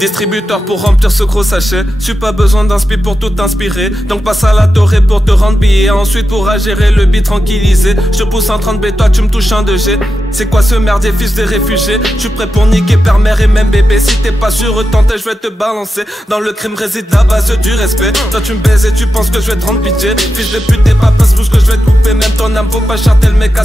Distributeur pour remplir ce gros sachet. J'suis pas besoin d'inspi pour tout inspirer. Donc passe à la torre pour te rendre billet. Ensuite pourra gérer le beat tranquillisé. Je pousse en 30B, toi tu me touches un 2G. C'est quoi ce merdier fils des réfugiés J'suis prêt pour niquer père, mère et même bébé. Si t'es pas sûr, tenter, je vais te balancer. Dans le crime réside la base du respect. Toi tu me baises et tu penses que je vais te rendre pitié. Fils de pute, t'es pas passe que je vais te couper. Ton âme vaut pas cher, tel mec à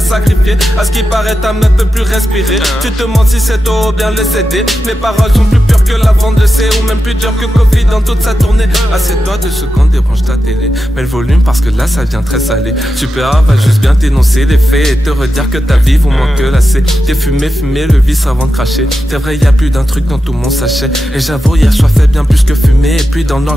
sacrifier. À ce qui paraît, ta meuf peut plus respirer. Tu te demandes si c'est ou bien le CD. Mes paroles sont plus pures que la vente de C ou même plus dur que Covid dans toute sa tournée. Ses doigts de secondes, débranche ta télé. Mets le volume parce que là ça devient très salé. Super va juste bien t'énoncer les faits et te redire que ta vie vaut moins que la C. T'es fumé, fumé le vice avant de cracher. C'est vrai, y a plus d'un truc dans tout mon sachet. Et j'avoue, hier soir fait bien plus que fumer. Et puis dans le nord,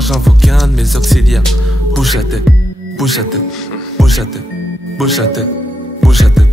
j'invoquais un de mes auxiliaires. Bouge la tête, bouge la tête, bouge la tête, bouge la tête, bouge la tête.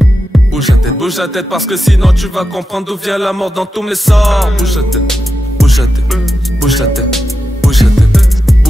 Bouge la tête, bouge la tête parce que sinon tu vas comprendre d'où vient la mort dans tous mes sorts. Bouge la tête, bouge la tête, bouge la tête, bouge la tête.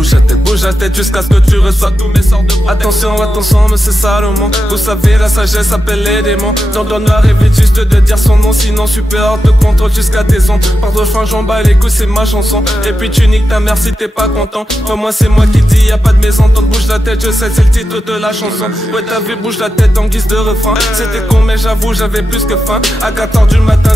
Bouge la tête, bouge la tête jusqu'à ce que tu reçois tous mes sorts de Attention, attention, mais c'est ça le monde. Vous savez, la sagesse appelle les démons. Dans le noir, évite juste de dire son nom Sinon, super te contrôle jusqu'à tes ondes. Pardon, fin, j'en bats les coups, c'est ma chanson. Et puis tu niques ta mère si t'es pas content. Enfin, moi, c'est moi qui dis, y a pas de mésentente. Bouge la tête, je sais, c'est le titre de la chanson. Ouais, t'as vu, bouge la tête en guise de refrain. C'était con, mais j'avoue, j'avais plus que faim. À 4h du matin,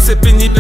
c'est pénible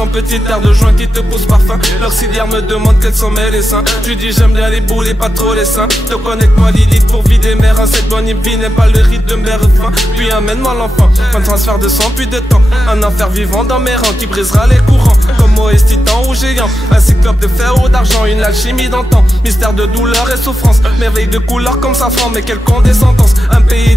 Sans petit air de joint qui te pousse parfum L'auxiliaire me demande quels sont mes dessins. Tu dis, j'aime bien les boules et pas trop les seins. Te connecte-moi Lilith pour vider mes reins. Cette bonne vie n'est pas le rythme de mes refrains. Puis amène-moi l'enfant. Un transfert de sang puis de temps. Un enfer vivant dans mes rangs qui brisera les courants. Comme Moïse titan ou géant. Un cyclope de fer ou d'argent Une alchimie d'antan. Mystère de douleur et souffrance. Merveille de couleur comme safran Mais quelle condescendance. Un pays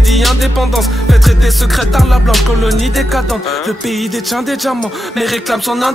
dit indépendance. Fait traiter secrétaire la blanche colonie décadente Le pays détient des diamants. Mais réclame son indépendance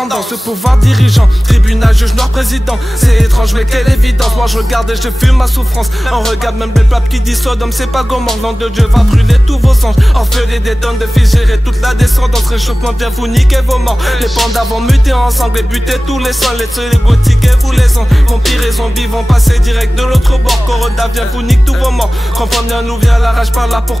Ce pouvoir dirigeant Tribunal juge noir président. C'est étrange mais quelle évidence. Moi je regarde et je fume ma souffrance. On regarde même les papes qui disent Sodome c'est pas Gomorre. L'an de Dieu va brûler tous vos anges. Orphelés des tonnes de fils gérer toute la descendance. Réchauffement bien vous niquez vos morts. Les pandas vont muter ensemble et buter tous les Les les gothiques et vous les ans Vampires et zombies vont passer direct de l'autre bord Corona vient vous nique tous vos morts. Comprenez nous vient la rage par là pour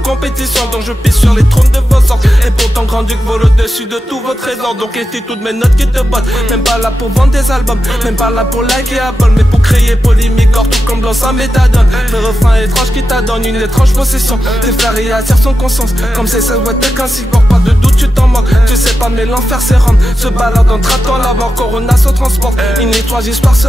compétition Donc je pisse sur les trônes de vos sortes Et pourtant grand duc vole au-dessus de tous vos trésors Donc étais toutes mes notes qui te bottent Même pas là pour vendre des albums Même pas là pour liker Apple Mais pour créer polémique or tout comme dans sa méthadone Le refrain étrange qui t'adonne une étrange possession. Tes frères y attirent son conscience Comme c'est ça ouais t'es qu'un cyborg Pas de doute tu t'en sais mais l'enfer c'est rendre Se balade en traquant la mort. Corona se transporte Une étoile histoire se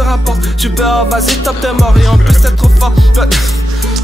rapporte. Super vas-y top t'es mort. Et en plus t'es trop fort.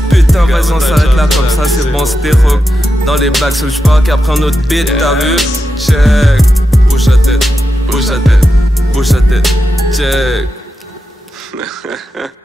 Putain vas-y on s'arrête là comme ça c'est bon c'était rock. Dans les bacs sur le park après un autre beat t'as vu? Check. Bouge la tête Bouge la tête Bouge la tête. Check.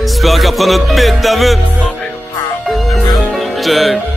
J'espère qu'après notre beat t'as vu? Check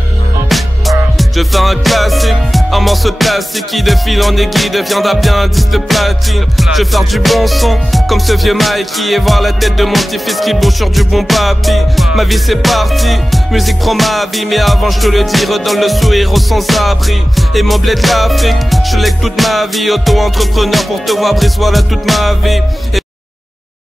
Je faire un classique un morceau classique qui défile en aiguille deviendra bien un disque de platine. Je vais faire du bon son comme ce vieux Mikey Et voir la tête de mon petit-fils qui bouge sur du bon papy Ma vie c'est parti, musique prend ma vie Mais avant je te le dis, redonne le sourire aux sans-abri. Et mon bled l'Afrique, je l'ai toute ma vie Auto-entrepreneur pour te voir brise voilà toute ma vie